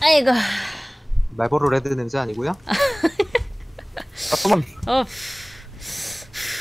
아이고. 말보로 레드 냄새 아니고요? 잠깐만. 어,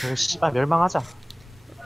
그 씨발 멸망하자.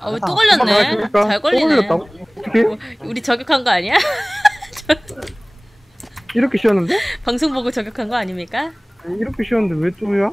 어, 또 걸렸네. 잘 걸리네. 걸렸다고? 어떻게? 우리 저격한 거 아니야? 이렇게 쉬었는데? 방송 보고 저격한 거 아닙니까? 이렇게 쉬었는데 왜 또야?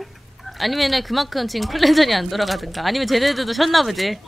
아니면은 그만큼 지금 클렌전이 안 돌아가든가. 아니면 쟤네들도 쉬었나 보지.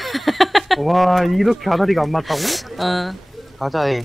와 이렇게 아다리가 안 맞다고? 어. 가자 이.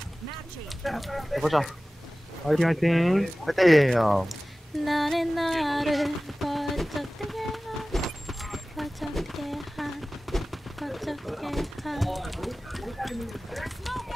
해보자. 화이팅 화이팅 화이팅이요. 나의 나를 번쩍게 한 번쩍게 한 번쩍게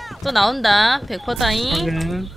한또 나온다 100%다잉 확인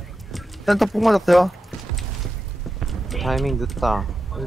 센터 폭 맞았어요. 타이밍 늦다.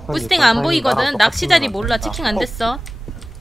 부스팅 안 보이거든 낚시 자리 몰라 체킹 안 됐어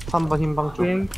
3번 흰방 쪽. 확인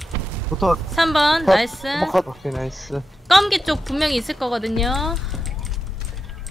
부터. 3번 나이스 컷. 오케이 나이스. 껌기 쪽 분명히 있을 거거든요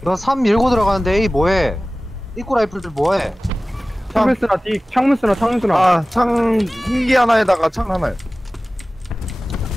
너3 밀고 들어가는데 에이 뭐해? 입구 라이플들 뭐해? 창문 쓰나 뒤 창문 쓰나 창문 쓰나. 아, 창, 흰기 하나에다가 창 하나.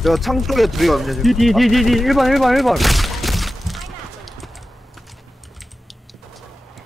저창 쪽에 둘이거든요, 지금. 뒤뒤뒤뒤 1번 1번 1번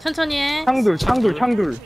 천천히 해. 창둘 창둘 창둘.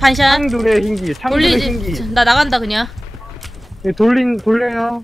반샷. 창둘의 흰기 창둘의 돌리지. 흰기. 나 나간다 그냥. 예, 돌린 돌려요.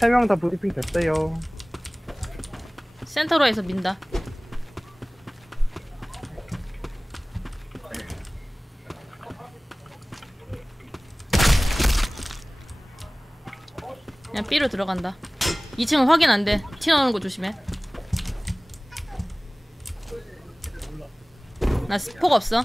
세 명 다 브리핑 됐어요 센터로 해서 민다. 그냥 B로 들어간다. 2층은 확인 안돼. 티 나오는 거 조심해. 나 스폭 없어.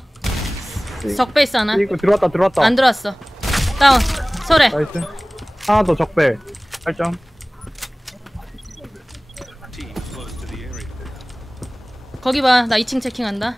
적베이스 하나. 이거 들어왔다 들어왔다. 안 들어왔어. 다운. 소래 나이스. 하나 더 적배. 8점 거기 봐. 나 2층 체킹한다.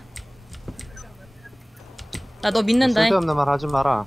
나 너 믿는다. 쓸데없는 말 하지 마라.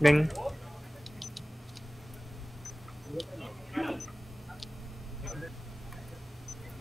맹.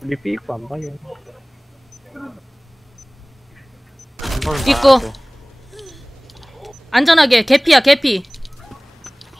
우리 삐입고 안 봐요. 있고. 안전하게. 개피야 개피.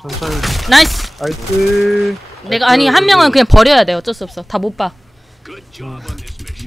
천천히. 나이스. 나이스. 내가 아니 한 명은 그냥 버려야 돼. 어쩔 수 없어. 다 못 봐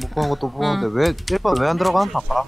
못 보는 것도 보는데 왜 1번 왜 안 들어가는 바꿔라.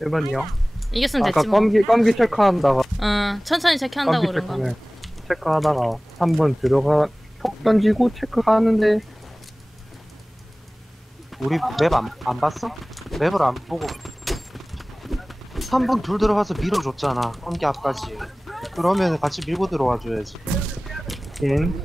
1번이요? 이겼으면 아까 됐지 뭐. 껌기 껌기 체크한다가 어, 천천히 체크한다고 껌기 그런 거 체크 체크하다가 한번 들어가 톡 던지고 체크하는데. 우리 맵 안 안 봤어? 맵을 안 보고. 3번 둘 들어가서 밀어줬잖아 한개 앞까지. 그러면 같이 밀고 들어와 줘야지. 인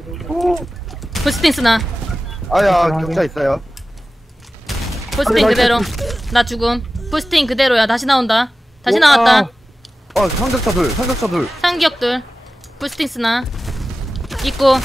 부스팅 쓰나 아야, 격차 있어요. 부스팅 아니, 그대로. 나 죽음. 부스팅 그대로야. 다시 나온다. 다시 오, 나왔다. 어, 상격차 둘, 상격차 둘. 상기역들 부스팅 쓰나? 입구.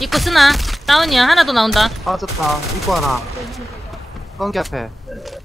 입구 쓰나? 다운이야. 하나 더 나온다. 빠졌다. 입구 하나. 껌기 앞에.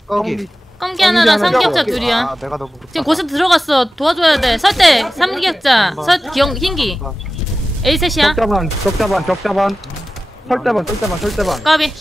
껌기. 껌기. 하나랑 있고. 둘이야. 아 내가 너무 지금 고스 들어갔어. 도와줘야 돼. 설대. 삼기역자 설 기영 흰기. A 셋이야. 적자반 적자반 적자반 설대반 설대반 설대반 까비.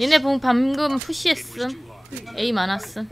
얘네 봉 방금 푸시했음. A 많았음.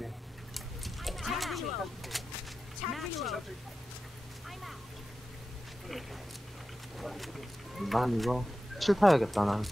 난 이거 실타야겠다 난.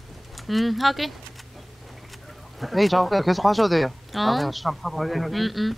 음 하게 에이 저 그냥 계속 하셔도 돼요. 어. 나 그냥 시간 파고 확인 확인. 음음.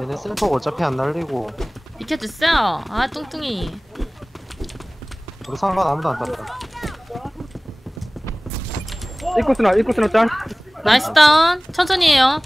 얘네 셀폭 어차피 안 날리고. 비켜주세요. 아 뚱뚱이 우리 상관 아무도 안 땄다 이코스나 이코스나 짠. 나이스 다운. 천천히 해요.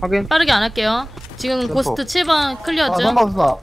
확인. 빠르게 안 할게요. 지금 템포. 고스트 7번 아, 클리어죠 3번 수나.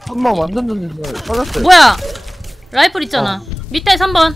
3번 완전 전진을 빠졌어요. 뭐야? 라이플 있잖아. 밑에 3번.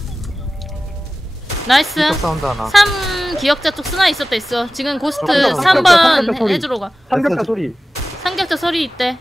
나이스. 이쪽 사운드 하나. 3 기억자 쪽 쓰나 있었다 있어. 지금 고스트 삼겹살, 3번 삼겹살 소리. 해주러 가. 삼겹자 소리. 삼격자 소리 있대.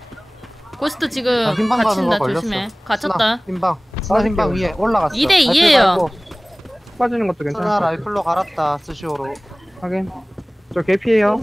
고스트 지금 아, 흰방 가는 갇힌다. 거 걸렸어. 조심해. 갇혔다. 스나 흰방 흰방 위에 올라갔어 2대 라이플 2에요. 말고 빠지는 것도 괜찮아 라이플로 갈았다 스시오로. 확인. 저 개피에요.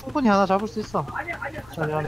충분히 하나 잡을 수 있어. 천천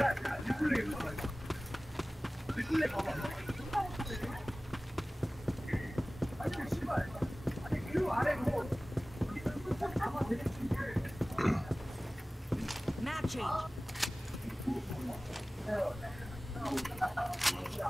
히 하네 Map change.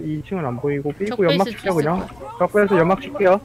2층은 안 보이고 삐고 연막 칠게요 주세요. 그냥. 적배에서 연막 칠게요.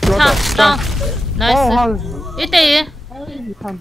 차 들어왔다 다운 nice. 어, 한, 1대1 한.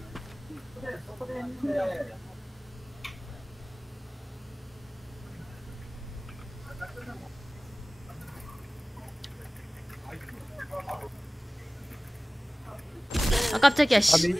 아 깜짝이야 씨.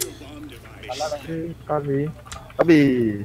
까비. 까비. 까비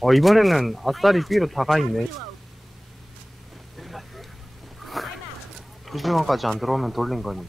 어 이번에는 아싸리 B로 다 가 있네 두 시간까지 안 들어오면 돌린 거니.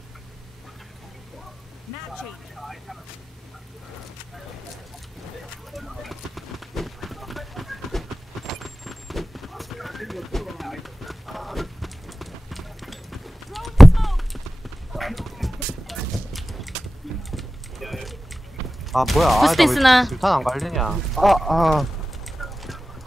아 뭐야? 아, 쓰나? 술탄 안 갈리냐? 아아.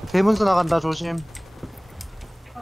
대문수 나간다 조심.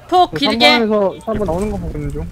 폭 길게. 3번에서 3번 나오는 거 보고 있는 중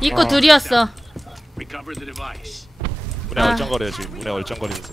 입구 둘이었어. 문에 아. 얼쩡거려요 지금. 문에 얼쩡거리면서.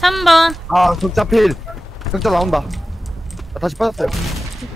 3번. 아, 격자 필. 격자 나온다. 아, 다시 빠졌어요.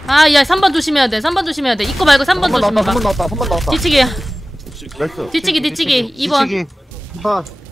아 야 3번 조심해야 돼. 3번 조심해야 돼. 입구 말고 3번 3번 나왔다 조심해봐. 3번 나왔다 3번 나왔다. 뒤치기. nice. 뒤치기 뒤치기. 2번 뒤치기. 2번.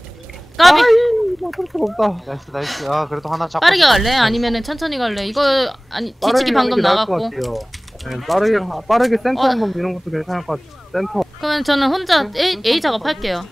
까비 아이 뭐 어쩔 수가 없다 nice nice. 아 그래도 하나 잡고. 빠르게 갈래? 아니면은 천천히 갈래? 이거 아니 뒤치기 방금 가는 게 나을 것 나갔고 같아요. 네, 빠르게 빠르게 센터 어. 한번 미는 것도 괜찮을 것 같아 센터 그러면 저는 혼자 A, A 작업할게요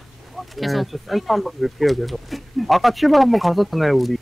계속 네, 저 센터 한번 밀게요 계속 아까 7번 한번 갔었잖아요 우리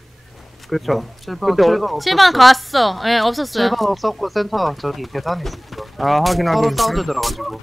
그렇죠 7번 그때 7번 7번 갔어 예 없었어요 7번 없었고 센터 저기 계단에 있었어. 아 확인 서로 확인 사운드 들어가지고.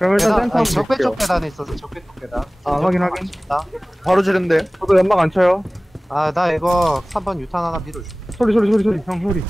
그럼 일단 계단 센터 아니 한번 적배 쪽 계단에 있어서 적배 쪽 계단. 아, 확인, 확인. 나. 바로 지른데. 저도 연막 안 쳐요. 아나 이거 3번 유탄 하나 밀어줘. 소리 소리 소리 소리. 형 소리.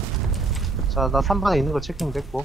자나 3번에 있는 거 checking 됐고.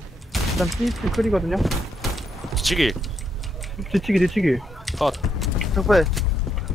일단 PH 클이거든요. 뒤치기. 뒤치기 뒤치기. 적배.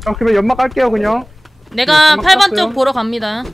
형 그러면 연막 깔게요 그냥. 내가 네, 8번 떴어요. 쪽 보러 갑니다.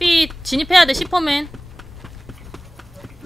B 진입해야 돼 10호맨.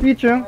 2층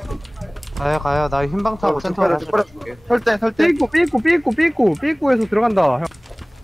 가요 가요 나 흰방 타고 어, 센터. 줄게. 설대 설대 삐꾸 삐꾸 삐꾸 삐꾸 삐꾸에서 들어간다 형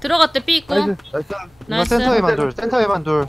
들어갔대 있고 nice nice 이거 nice 센터에만 둘 센터에만 둘.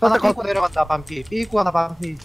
하나 삐고 내려간다 반피. 삐고 하나 반피.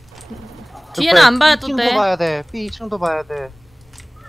뒤에는 안 봐야 또 2층도 돼 봐야 돼. B 2층도 봐야 돼.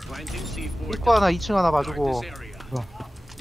Planting C4. 삐고 하나 2층 하나 봐주고.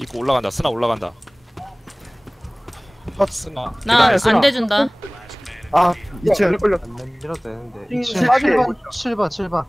입고 올라간다 스나 올라간다 스나 나 계단에 안 대준다 아 2층 걸려 안 밀어도 되는데. 띵, 2층 빠지게 7번 7번 7번.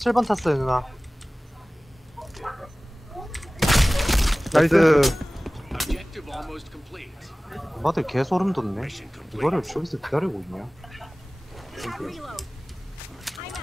7번 탔어요 누나. nice Objective almost complete. 엄마들 개 소름 돋네. 이거를 저기서 기다리고 있냐?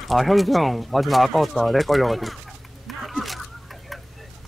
아 형정 마지막 아까웠다 lag 걸려가지고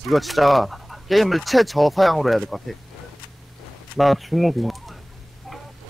이거 진짜 게임을 최저사양으로 해야 될 것 같아 나 중옥이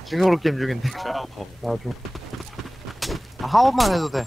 중요로 게임 중인데 나 중. 아, 하원만 해도 돼.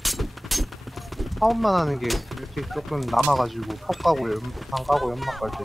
하원만 하는 게 이렇게 조금 남아가지고 폭 가고 연, 방 가고 연막 갈 때.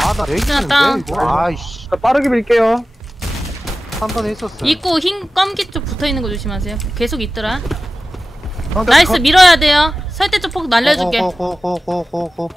아, 나 레이스 끝났다. 데 이거? 아이씨. 자 빠르게 밀게요 3번에 있었어. 입구 흰 검기 쪽 붙어 있는 거 조심하세요 계속 있더라 상대 nice 컷. 밀어야 돼요 설대 쪽폭 날려줄게 고고고고고고.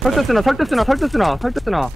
설대 쓰나 설대 쓰나 설대 쓰나 설대 쓰나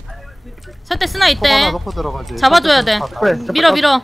설대 쓰나 하나 있대 넣고 들어가지. 잡아줘야 돼. 그래, 밀어 밀어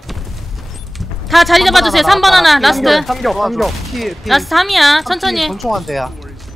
다 자리 잡아주세요. 3번 하나. last. 삼격 삼격 피, 피. last 3이야. 천천히. 권총 한 대야.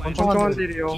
권총 한 정정한 대. 딜이요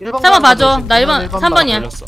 1번 3번 봐줘. 나 1번 3번이야. 걸렸어.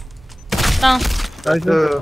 다운 nice.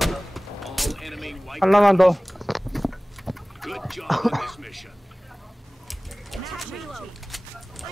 하나만 더. Good job on this mission.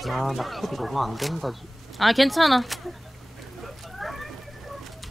야, 나 kill이 너무 안 된다. 지금. 아 괜찮아.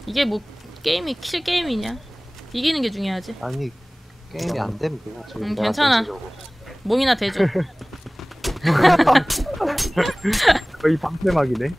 이게 뭐 게임이 kill 게임이냐? 이기는 게 중요하지. 아니, 게임이 안 되면 그냥 지금 음, 내가 괜찮아. 전체적으로. 몸이나 대줘 거의 방패막이네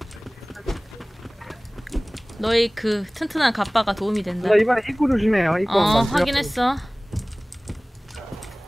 너의 그 튼튼한 갑바가 도움이 된다 나 이번에 입구 조심해요 입구 어 한번 확인했어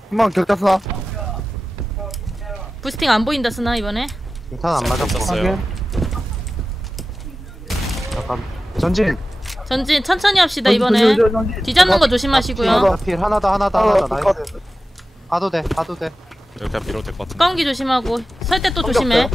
한번 격자 쓰나 boosting 안 보인다 쓰나 이번에 유탄 안 맞았고. 있었어요 잠깐. 전진. 전진 천천히 합시다 이번에 뒤잡는 거 조심하시고요. 하나 더 필, 하나 더, 하나 더, 하나 더. 어, nice. 가도 돼, 가도 돼. 하면 밀어도 될 것 같은데. 껌기 조심하고 설대 또 조심해.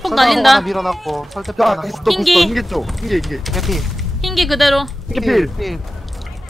폭 날린다. 밀어놨고 자 하나 흰기. 흰기 쪽 흰기 흰기. 개피. 흰기 그대로. 흰기 필. 필.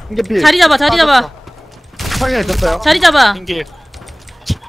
흰기 필. 자리 잡아 자리 잡아. 창에 졌어요? 자리 잡아. 흰기.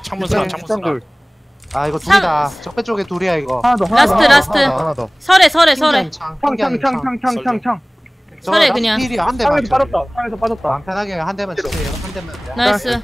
창문 네, 창문 둘. 아 이거 삼- 둘이다. 적배 쪽에 둘이야 이거. 하나 더 하나 last, 더, last. 설에 설에 설에. 창창창창창창 창 설에 그냥. 필이야 한 대만 창에서 빠졌다. 창에서 빠졌다. 마음 편하게 한 대만 치세요. 한 대만. nice.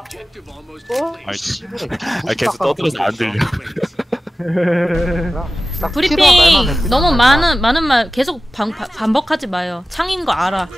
Objective almost complete. 아이씨 아 계속 떠들어서 안 들려. 딱 브리핑 너무. 많은 많은 말 계속 반, 바- 반복하지 마요. 창인 거 알아.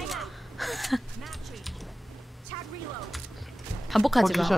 반복하지 마.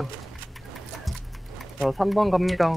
저 3번 갑니다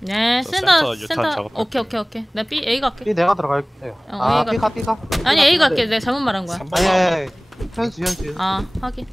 네, 저 센터 센터. 오케이 오케이 오케이. 나 B A 갈게. B 내가 들어갈게요. 어, 아 A가 B가 B가 아니 A 갈게. 내가 잘못 말한 거야. 3번 아니 아니 아니. 현수 현수. 아 하긴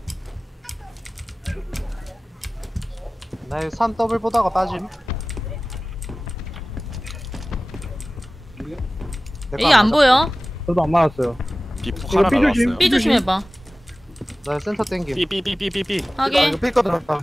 나 이거 3 더블 보다가 빠짐. A 안 보여? 저도 안 맞았어요. 비폭 하나. 나왔어요. B 조심해봐. 나 센터 땡김. 삐삐삐삐삐삐 아 하긴 이거 필거 들어갔다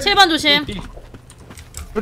7번 조심. 필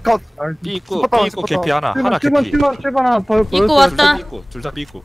컷. 삐 있고 스포 다운, 삐 있고 개피 하나 하나 7번 개피. 7번 7번 하나 더 입고 보였어요. 왔다. 둘다 둘다 삐고.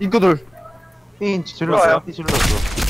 인구 둘 B 질렀어요. B 질렀어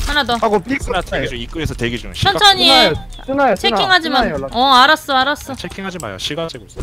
하나 더. 하고 삐 스나 대기 중 입구에서 대기 중. 시각 천천히 해 쓰나요 checking하지 마 어 알았어 알았어. checking하지 마요. 시간 재고 있어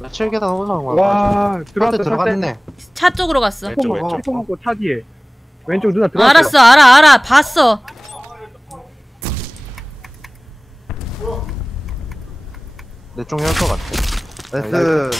나 7계단 올라온 거야. 와 들어왔다 들어갔네. 차 쪽으로 갔어. 왼쪽 어, 왼쪽. 먹고 차 뒤에. 왼쪽 누나 들어왔어 알았어 알아 알아. 봤어 내쪽 열것 같아. nice.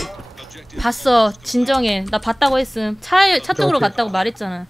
봤어. 진정해. 나 봤다고 했음. 차, 차 쪽으로 오케이. 갔다고 말했잖아.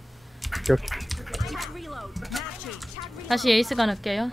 오케이. 다시 에이스 가놓을게요.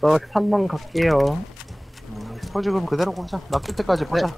저 3번 갈게요. 포지 그럼 그대로 보자 낚일 때까지 보자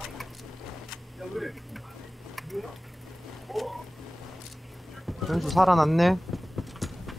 현수 살아났네.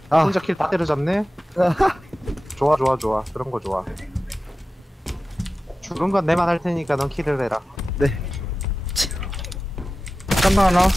아 혼자 킬 다 때려잡네. 좋아 좋아 좋아. 그런 거 좋아 죽은 건 내만 할 테니까 넌 킬을 해라. 3번 하나.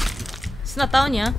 스나 다운이야.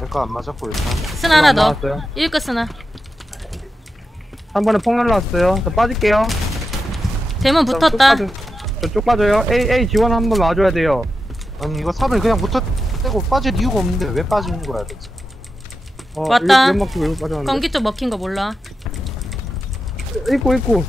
내거 안 맞았고 일단. 스나 하나 더. 나왔어요. 1급 스나. 3번에 폭 날라왔어요. 저 빠질게요. 대문 저 붙었다. 빠져- 저쪽 빠져요. A A 지원 한 번 와줘야 돼요. 아니 이거 3을 그냥 붙어 떼고 빠질 이유가 없는데 왜 빠지는 거야 대체? 어, 왔다. 왼왼 검기 쪽 먹힌 거 몰라. 있고 있고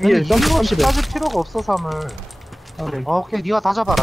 아니 위에 이유 점프 없이 점프 빠질 필요가 없어 3을. 어, 오케이 니가 다 잡아라.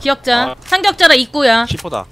기억자. 아. 상격자라 입구야 10호다.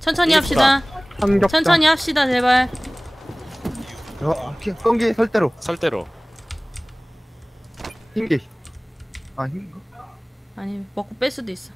천천히 일구다. 합시다. 삼격자. 천천히 합시다 제발. 어, 피- 끈기 설대로. 설대로. 흰기 아 흰기 아니 먹고 뺄 수도 있어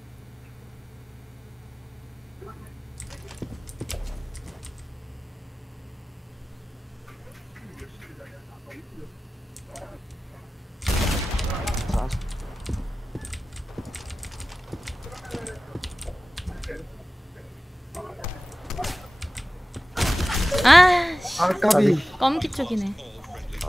자, 아 씨, 아까비 검기 쪽이네.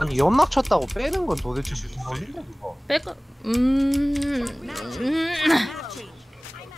아니 연막 쳤다고 빼는 건 도대체 무슨 말인데 그거? 뺄거 음... 음...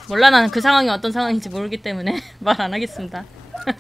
몰라 나는 그 상황이 어떤 상황인지 모르기 때문에 말 안 하겠습니다.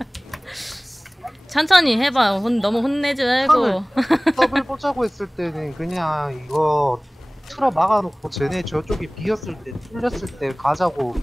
천천히 해봐. 혼, 너무 혼내지 말고. 더블 보자고 했을 때는 그냥 이거 틀어 막아놓고 쟤네 저쪽이 비었을 때 뚫렸을 때 가자고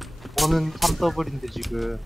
오는 3더블인데 지금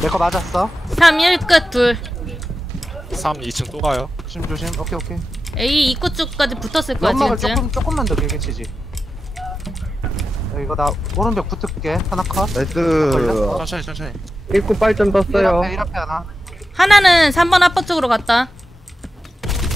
내 거 맞았어? 3 1끝 둘. 3 2층 또 가요. 조심 조심. 오케이 오케이. A 입구 쪽까지 붙었을 거야 연막을 조금 조금만 더 길게 치지. 야, 이거 나 오른벽 붙을게. 하나 컷. 나이스. 천천히 천천히. 입구 빨점 1 떴어요. 앞에 1 앞에 하나. 하나는 3번 앞버 쪽으로 갔다.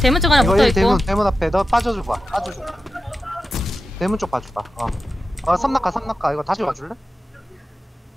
대문 쪽 하나 이거 붙어 이 있고. 대문 대문 앞에 너 빠져줘봐. 빠져줘. 대문 쪽 봐줘봐. 어. 어 삼낙가 삼낙가 이거 다시 와줄래?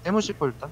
대문 씹고 일단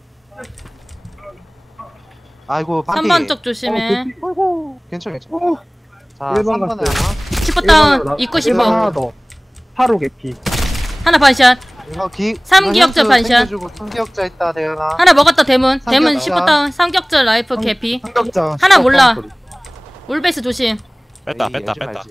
아이고 반피 3번 쪽 조심해. 아이고 괜찮아 괜찮아. 오자 일번 3번에 갔어요. 하나. 10호 다운 입구 1번 10호 하나 더. 바로 개피. 하나 반샷. 이거 기 삼기역자 이거 현수 반샷. 챙겨주고 삼기역자 있다 대현아. 하나 먹었다 대문. 대문 삼겹살. 10호 다운 삼격절 라이프 개피. 삼격자. 하나 몰라. 울베스 조심. 뺐다 에이, 뺐다 뺐다. 말지.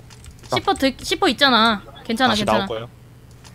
10호 드, 10호 있잖아. 괜찮아 다시 괜찮아. 나올 거예요.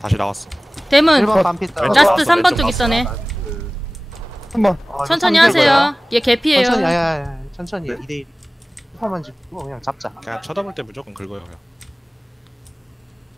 다시 나왔어. 대문. 1번 반피 왼쪽 라스트 나왔어, 3번 왼쪽 쪽 나왔어. 있다네 한번 어, 이거 천천히. 하세요. 얘 개피예요. 천천히 아야 천천히 2대1 슈퍼만 짚고 그냥 잡자 그냥 쳐다볼 때 무조건 긁어요 그냥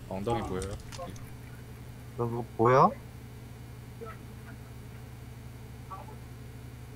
엉덩이 보여요 너 그거 보여?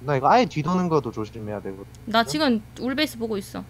나 이거 아예 뒤도는 것도 조심해야 되고 나 지금 울베이스 보고 있어.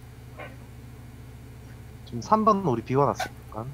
지금 3번 우리 비워놨으니까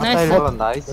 나이스. 나이스 나이스.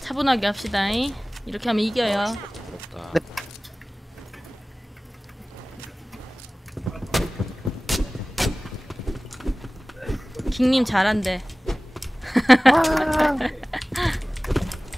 차분하게 합시다. 이렇게 하면 이겨요. 그 킹님 잘한대.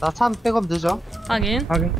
나참 백업 늦어 하긴. 확인.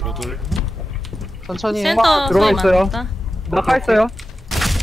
로들 천천히 해 센터 들어가 있어요. 나가 있어요.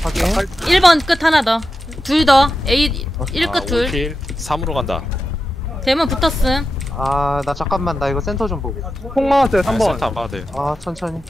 확인 1번 끝 하나 더. 둘 더. A 1끝 아, 둘. 5킬 3으로 간다 대문 붙었음. 아 나 잠깐만 나 이거 센터 좀 보고 폭. 아, 3번. 센터 안 봐도 돼 아 천천히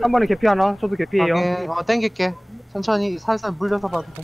3번에 개피 하나. 저도 개피예요. 확인 어 땡길게 천천히 살살 물려서 봐도 돼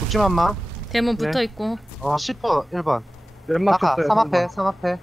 죽지 만 마 대문 네. 붙어 있고. 어 10번 1번 왼막 나가 쳤어요. 3 앞에 3 앞에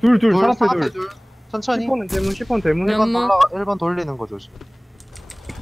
둘, 둘, 둘, 3삼 앞에 둘. 둘 천천히 10번은 대문, 10번 대문. 몇 1번 연무? 돌아가 1번 돌리는 거 조심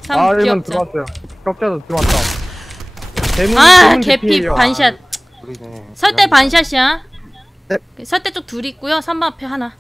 3 아, 1번 귀엽죠. 들어왔어요. 격자도 들어왔다. 대문, 아 대문 개피 개피예요. 반샷. 우리네 설대 반샷이야. 네. 설대 쪽둘 있고요. 3번 앞에 하나.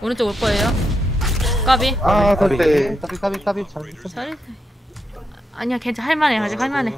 오른쪽 올 거예요. 까비. 아 설때 까비 까비 까비 잘 잘해. 아니야 괜찮 할만해 아직 할만해.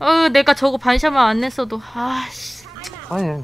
어 내가 저거 반샷만 안 냈어도 아씨 아니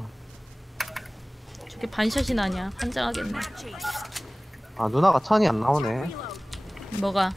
저게 반샷이 나냐 환장하겠네. 아 누나가 턴이 안 나오네 뭐가?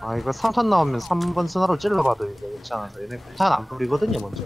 아 이거 3턴 나오면 3번 스나로 찔러봐도 이거 괜찮아서 얘네 턴안 뿌리거든요 먼저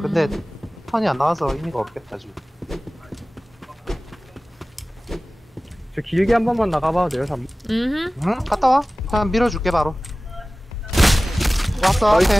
근데 음. 턴이 안 나와서 의미가 없겠다 지금 저 길게 한 번만 나가봐도 돼요, 3번. 음. 응? 갔다 와 그냥 밀어줄게 바로 왔어 nice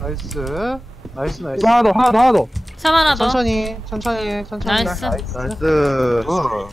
nice nice nice 하나 더, 하나 더, 하나 더. 3 하나 더. 천천히 천천히 천천히 nice. Nice good.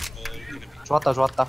좋았다 좋았다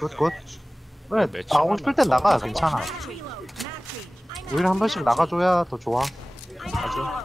good good. 그래 매치 나오고 싶을 땐 나가 괜찮아 오히려 한 번씩 나가줘야 더 좋아 맞아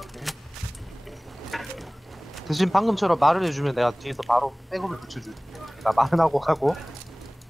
대신 방금처럼 말을 해주면 내가 뒤에서 바로 백업을 붙여줄게 나 말은 하고 가고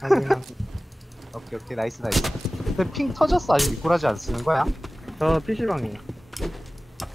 오케이 오케이 nice nice 근데 핑 터졌어 아직 미꾸라지 안 쓰는 거야? 저 PC방이에요.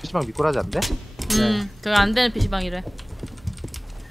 PC방 미꾸라지 안 돼? 음. 그거 안 되는 PC방이래.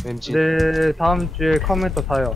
왠지 네, 다음 주에 컴퓨터 사요.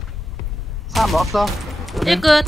사 먹었어 1끝.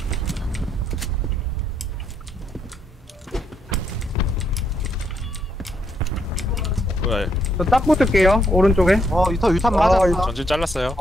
뭐야 저딱 붙을게요, 오른쪽에. 어 유타 유탄 아, 맞았어 전진 잘랐어요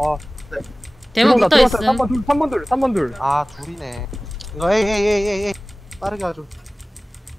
대문 들어온다, 붙어 들어왔어요. 있음. 3번 둘, 3번 둘, 3번 둘. 아 둘이네 이거 에이 에이 에이 에이 에이 빠르게 하죠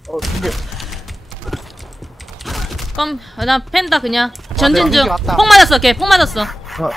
어, 이게. 그럼 나 팬다 그냥. 전진 네, 중. 이게 맞다. 폭 맞았어. 걔 폭 맞았어.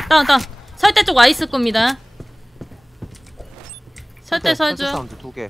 다운 다운. 설대 쪽 와 있을 겁니다. 설대 설주. 사운드 두개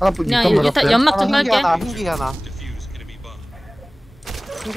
하나 뿐 그냥 유탄 유타 맞았어요 연막 좀 흰기 깔게. 하나 흰기 하나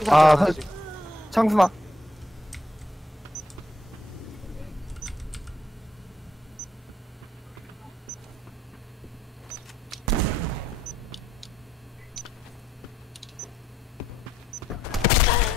아, 창수나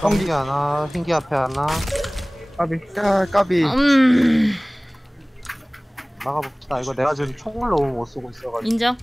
흰기 하나 흰기 앞에 하나. 까비. 야 까비. 음. 막아봅시다. 이거 내가 지금 총을 너무 못 쏘고 있어가지고. 인정.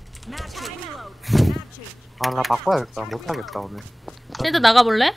아 나 바꿔야겠다. 못하겠다 오늘 센터 나가 볼래?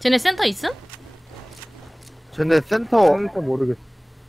쟤네 센터 있음? 쟤네 센터 센터 모르겠어.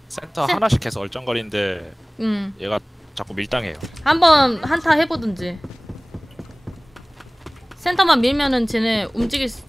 센터 센- 하나씩 해서 얼쩡거리는데 음. 얘가 자꾸 밀당해요 한번 한타 해보든지. 센터만 밀면은 쟤네 움직일 수-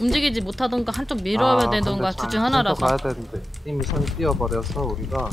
움직이지 못하던가 한쪽 밀어야 아, 되던가 둘중참 하나라서. 가야 되는데 이미 손이 뛰어버려서 우리가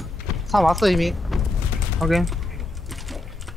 3 왔어 이미 확인.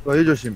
너희 조심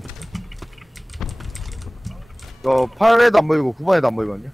어 8에도 안 보이고 9번에도 안 보이거든요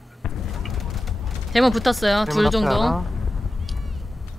대문 붙었어요. 둘 대문 정도.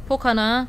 폭 하나.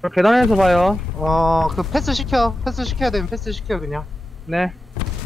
저 계단에서 봐요. 어, 그 패스 시켜. 패스 시켜야 되면 패스 시켜 그냥. 네.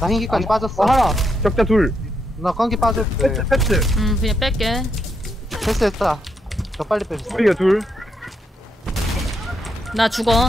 나 흰기까지 어, 빠졌어. 하나. 적자 둘. 나 건기 빠졌대. 패스, 패스. 음 그냥 뺄게. 패스했다. 더 빨리 빼줬어. 우리가 둘. 나 죽어.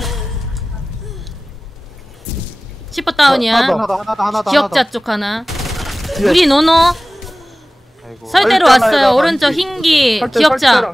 시퍼 다운이야. 하나 하나 더, 하나 더, 하나 더. 기억자 하나 더. 쪽 하나. 예. 우리 노노 아이고. 설대로 설대 왔어요. 오른쪽. 흰기 기억자.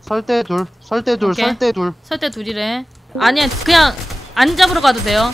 설대 둘, 설대 둘. 설대 둘. 설대 둘이래. 아니야 그냥 안 잡으러 가도 돼요.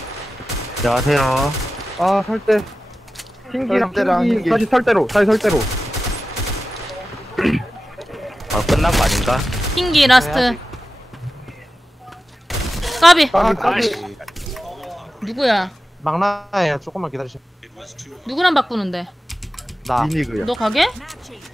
안녕하세요. 아, 설대. 흰기랑 설대랑 흰기. 다시 설대로. 다시 설대로. 아, 끝난 거 아닌가? 흰기 라스트. 네, 까비. 아 까비 누구야? 막나야 조금만 too 누구랑 바꾸는데? 나. 미니그야 너 가게? Map change.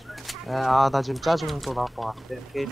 예, 아, 나 지금 짜증도 나고 같아. 게임.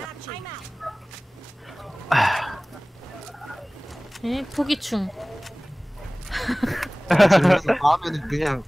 에 포기충. 다음에는 그냥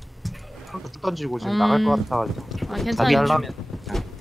쭉 던지고 지금 음. 나갈 것 같아가지고. 아 괜찮아. 하려면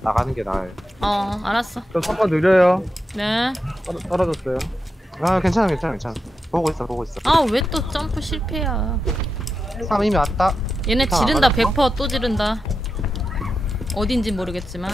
나가는 게 나아요. 어 알았어. 저 선거 느려요. 네. 떨어, 떨어졌어요. 아, 괜찮아, 괜찮아, 괜찮아. 보고 있어, 보고 있어. 아 왜 또 점프 실패야? 3 이미 왔다. 얘네 다 지른다. 알았어? 100%또 지른다. 어딘진 모르겠지만.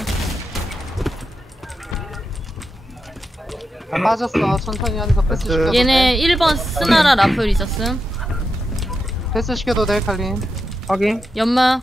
다 빠졌어. 천천히 하면서 패스 패스. 시켜도 얘네 1번 스나라 라플 있었음. 돼. 패스 시켜도 돼, 칼린. 확인. 연마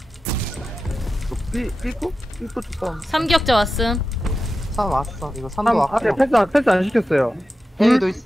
삐 삐꾸 삐꾸 좋다 삼격자 왔음. 3 왔어. 이거 3도 삼, 앞에 왔고. 패스, 안- 패스 안 시켰어요. 헤이도 있어.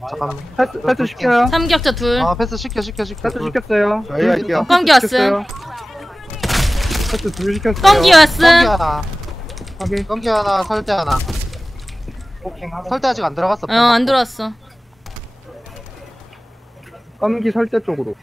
잠깐만. 패스, 패스 시켜요. 삼격자 둘. 아, 패스 시켜, 시켜, 시켜. 패스 시켰어요. 저희 할게요 껌기 왔음. 시켰어요. 패스 둘 시켰어요. 껌기 껌기 왔음. 하나. 확인. 껌기 하나, 설대 하나. 설대 아직 안 들어갔어. 어 안 들어왔어. 껌기 설대 쪽으로.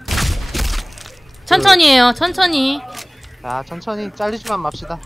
천천히 해요. 천천히. 자, 천천히 잘리지만 맙시다.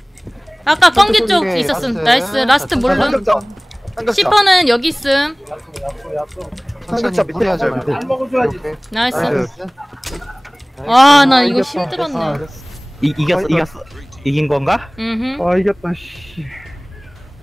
아까 껌기 쪽 있었음. Nice. Last 자, 몰름. 삼격자 삼격자 10번은 여기 있음. 삼격자 밑에 말고. 오케이. Nice. Nice. 와, 나 아, 이거. 힘들었네. 아, 이겼어. 이, 이겼어, 이겼어. 이긴 건가? 음. 아, 이겼다, 씨.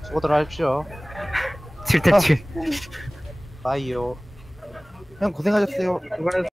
수고들 하십시오. 7대 7. bye요. 형 고생하셨어요 수고하셨어요.